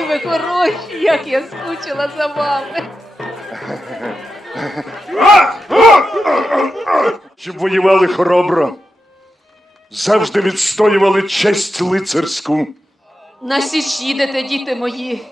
хороші, як я скучила за вами. Щоб воювали хоробро. Завжди відстоювали честь лицарську. На січ їдете, діти мої,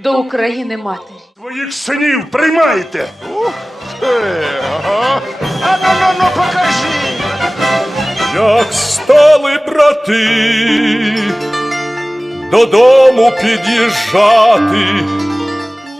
до України матері. Твоїх синів приймайте! А ну ну ну покажи! Як стали брати додому під'їжджати,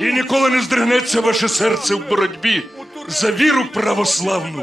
І ніколи не здригнеться ваше серце в боротьбі за віру православну.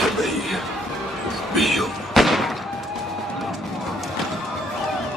Тебе вб'ю.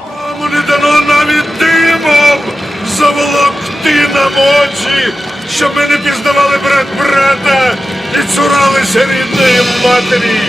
Кому не дано навіть димом заволокти нам очі, щоб ми не пізнавали брат брата і цуралися рідної матері.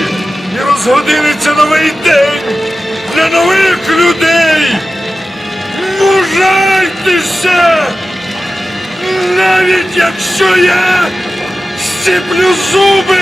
І розгодиниться новий день для нових людей. Мужайтеся! Навіть якщо я стіплю зуби,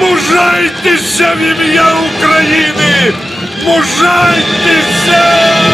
мужайтеся в ім'я України! Мужайтеся!